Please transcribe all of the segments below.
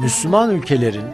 Müslüman ülkelerin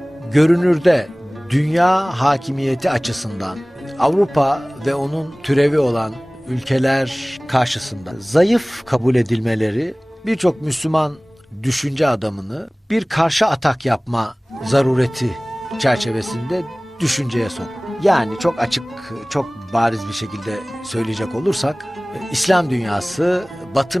görünürde dünya hakimiyeti açısından Avrupa ve onun türevi olan ülkeler karşısında zayıf kabul edilmeleri birçok Müslüman düşünce adamını bir karşı atak yapma zarureti çerçevesinde düşünceye sok. Yani çok açık, çok bariz bir şekilde söyleyecek olursak İslam dünyası Batı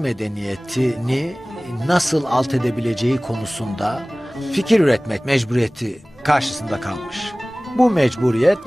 medeniyetini nasıl alt edebileceği konusunda fikir üretmek mecburiyeti karşısında kalmış. Bu mecburiyet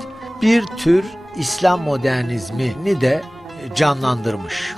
bir tür İslam modernizmini de canlandırmış.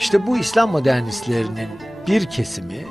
İşte bu İslam modernistlerinin bir kesimi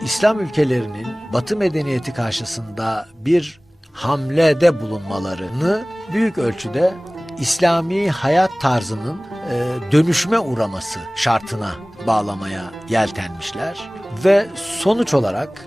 İslam ülkelerinin Batı medeniyeti karşısında bir hamlede bulunmalarını büyük ölçüde İslami hayat tarzının e, dönüşme uğraması şartına bağlamaya yeltenmişler ve sonuç olarak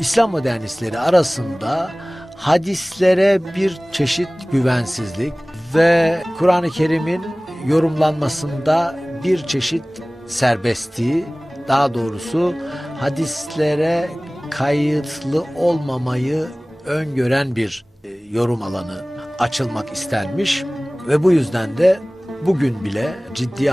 İslam modernistleri arasında hadislere bir çeşit güvensizlik ve Kur'an-ı Kerim'in yorumlanmasında bir çeşit serbestliği, daha doğrusu hadislere kayıtlı olmamayı öngören bir e, yorum alanı açılmak istenmiş ve bu yüzden de bugün bile ciddiye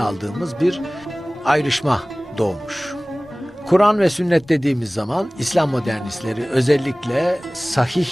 aldığımız bir ayrışma doğmuş. Kur'an ve sünnet dediğimiz zaman İslam modernistleri özellikle sahih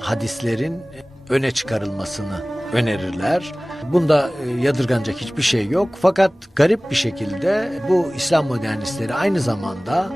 hadislerin öne çıkarılmasını önerirler. Bunda e, yadırganacak hiçbir şey yok. Fakat garip bir şekilde bu İslam modernistleri aynı zamanda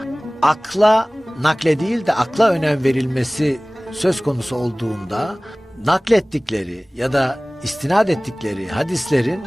akla nakle değil de akla önem verilmesi söz konusu olduğunda naklettikleri ya da istinad ettikleri hadislerin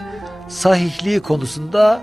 sahihliği konusunda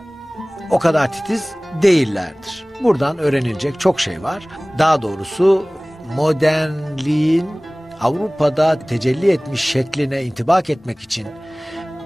o kadar titiz değillerdir. Buradan öğrenilecek çok şey var. Daha doğrusu modernliğin Avrupa'da tecelli etmiş şekline intibak etmek için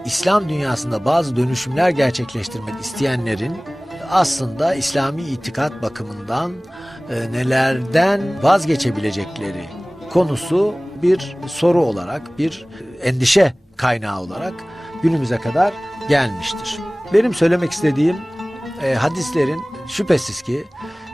İslam dünyasında bazı dönüşümler gerçekleştirmek isteyenlerin aslında İslami itikat bakımından e, nelerden vazgeçebilecekleri konusu bir soru olarak, bir endişe kaynağı olarak günümüze kadar gelmiştir. Benim söylemek istediğim e, hadislerin şüphesiz ki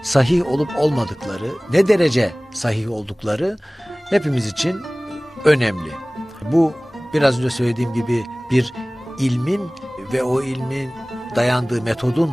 sahih olup olmadıkları, ne derece sahih oldukları hepimiz için önemli. Bu biraz önce söylediğim gibi bir ilmin ve o ilmin dayandığı metodun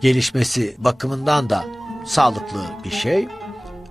gelişmesi bakımından da sağlıklı bir şey.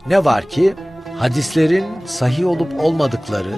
Ne var ki hadislerin sahih olup olmadıkları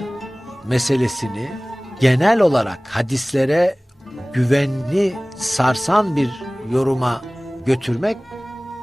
meselesini genel olarak hadislere güvenli sarsan bir yoruma götürmek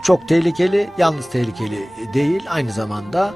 çok tehlikeli, yalnız tehlikeli değil, aynı zamanda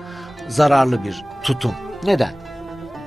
zararlı bir tutum. Neden?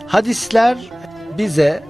Hadisler bize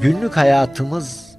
günlük hayatımız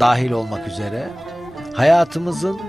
dahil olmak üzere hayatımızın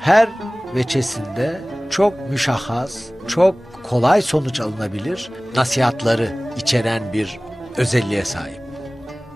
her veçesinde çok müşahhas, çok kolay sonuç alınabilir nasihatları içeren bir özelliğe sahip.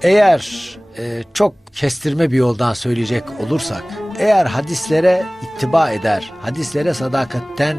Eğer e, çok kestirme bir yoldan söyleyecek olursak, eğer hadislere ittiba eder, hadislere sadakatten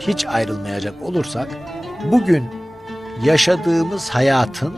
hiç ayrılmayacak olursak, bugün yaşadığımız hayatın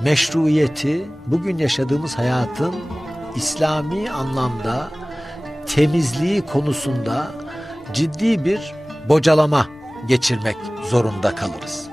meşruiyeti, bugün yaşadığımız hayatın İslami anlamda temizliği konusunda ciddi bir bocalama geçirmek zorunda kalırız.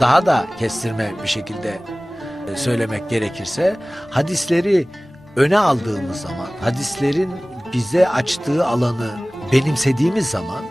Daha da kestirme bir şekilde söylemek gerekirse hadisleri öne aldığımız zaman, hadislerin bize açtığı alanı benimsediğimiz zaman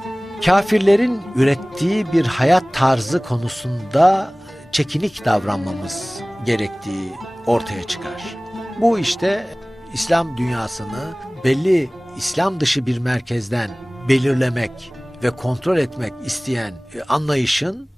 kafirlerin ürettiği bir hayat tarzı konusunda çekinik davranmamız gerektiği ortaya çıkar. Bu işte İslam dünyasını belli İslam dışı bir merkezden belirlemek ve kontrol etmek isteyen e, anlayışın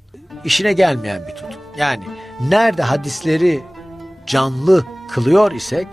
işine gelmeyen bir tutum. Yani nerede hadisleri canlı kılıyor isek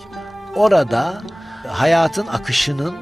orada hayatın akışının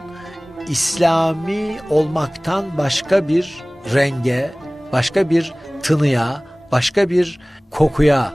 İslami olmaktan başka bir renge, başka bir tınıya, başka bir kokuya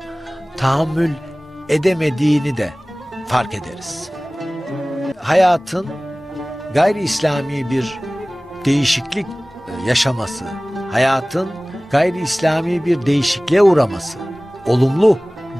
tahammül edemediğini de fark ederiz. Hayatın gayri İslami bir değişiklik yaşaması, hayatın gayri İslami bir değişikliğe uğraması, olumlu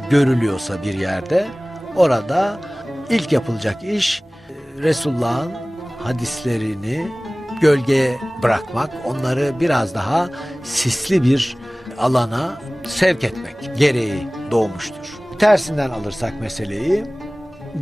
görülüyorsa bir yerde orada ilk yapılacak iş Resulullah'ın hadislerini gölgeye bırakmak, onları biraz daha sisli bir alana sevk etmek gereği doğmuştur. Tersinden alırsak meseleyi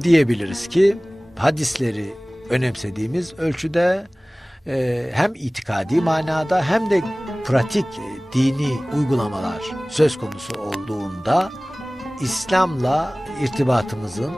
diyebiliriz ki hadisleri önemsediğimiz ölçüde e, hem itikadi manada hem de pratik dini uygulamalar söz konusu olduğunda İslam'la irtibatımızın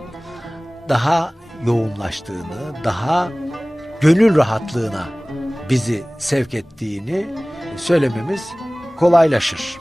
daha yoğunlaştığını, daha gönül rahatlığına bizi sevk ettiğini söylememiz kolaylaşır.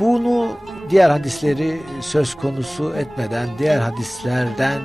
Bunu diğer hadisleri söz konusu etmeden, diğer hadislerden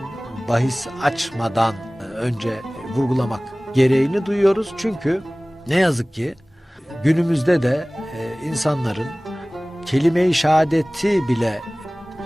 bahis açmadan önce vurgulamak gereğini duyuyoruz. Çünkü ne yazık ki günümüzde de e, insanların kelime-i şehadeti bile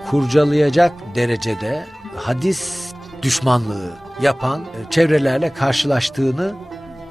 kurcalayacak derecede hadis düşmanlığı yapan e, çevrelerle karşılaştığını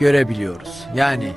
görebiliyoruz. Yani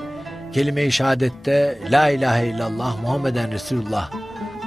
kelime-i şehadette La ilahe illallah Muhammeden Resulullah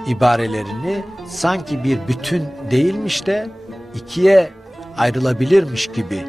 ibarelerini sanki bir bütün değilmiş de ikiye ayrılabilirmiş gibi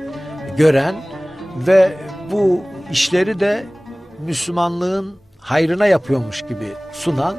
gören ve bu işleri de Müslümanlığın hayrına yapıyormuş gibi sunan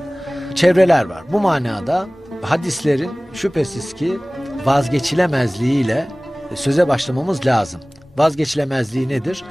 çevreler var. Bu manada hadislerin şüphesiz ki vazgeçilemezliğiyle söze başlamamız lazım. Vazgeçilemezliği nedir?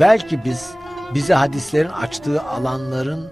Belki biz bize hadislerin açtığı alanların e,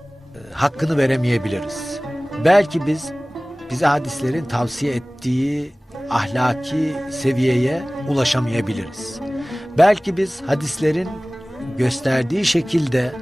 hakkını veremeyebiliriz. Belki biz bize hadislerin tavsiye ettiği ahlaki seviyeye ulaşamayabiliriz. Belki biz hadislerin gösterdiği şekilde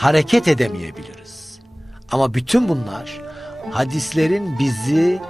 hareket edemeyebiliriz. Ama bütün bunlar hadislerin bizi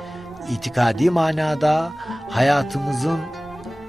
itikadi manada hayatımızın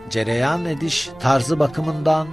cereyan ediş tarzı bakımından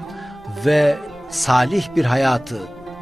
ve salih bir hayatı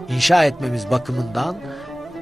inşa etmemiz bakımından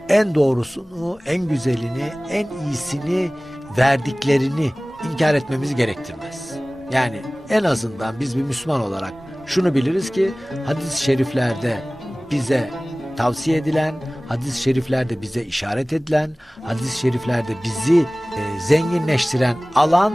en doğrusunu, en güzelini, en iyisini verdiklerini inkar etmemizi gerektirmez. Yani en azından biz bir Müslüman olarak şunu biliriz ki hadis-i şeriflerde bize tavsiye edilen, hadis-i şeriflerde bize işaret edilen, hadis-i şeriflerde bizi e, zenginleştiren alan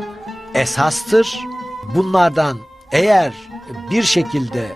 esastır. Bunlardan eğer bir şekilde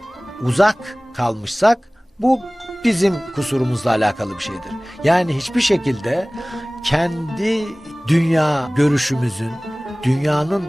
uzak kalmışsak bu bizim kusurumuzla alakalı bir şeydir. Yani hiçbir şekilde kendi dünya görüşümüzün, dünyanın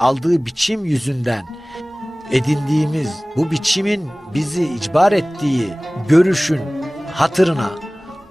aldığı biçim yüzünden edindiğimiz bu biçimin bizi icbar ettiği görüşün hatırına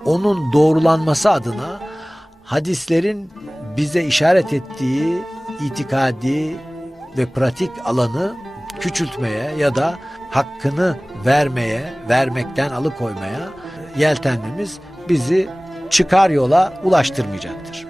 onun doğrulanması adına hadislerin bize işaret ettiği itikadi ve pratik alanı küçültmeye ya da hakkını vermeye, vermekten alıkoymaya yeltenmemiz bizi çıkar yola ulaştırmayacaktır.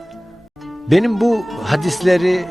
Benim bu hadisleri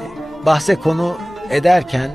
bahse konu ederken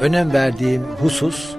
önem verdiğim husus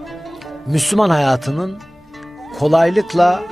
Müslüman hayatının kolaylıkla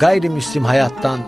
gayrimüslim hayattan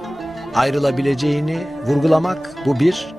ayrılabileceğini vurgulamak bu bir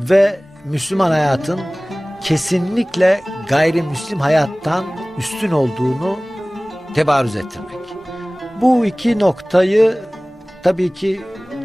ve Müslüman hayatın kesinlikle gayrimüslim hayattan üstün olduğunu tebarüz ettirmek. Bu iki noktayı tabii ki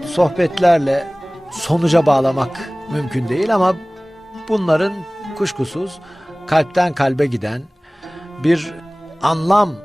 sohbetlerle sonuca bağlamak mümkün değil ama bunların kuşkusuz kalpten kalbe giden bir anlam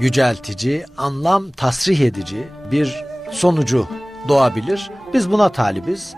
yüceltici, anlam tasrih edici bir sonucu doğabilir. Biz buna talibiz.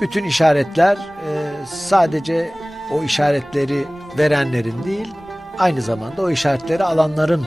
Bütün işaretler e, sadece o işaretleri verenlerin değil, aynı zamanda o işaretleri alanların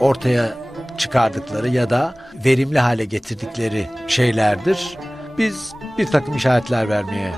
ortaya çıkardıkları ya da verimli hale getirdikleri şeylerdir. Biz bir takım işaretler vermeye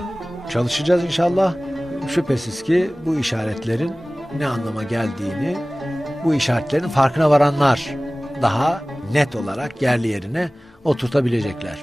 çalışacağız inşallah. Şüphesiz ki bu işaretlerin ne anlama geldiğini, bu işaretlerin farkına varanlar daha net olarak yerli yerine oturtabilecekler.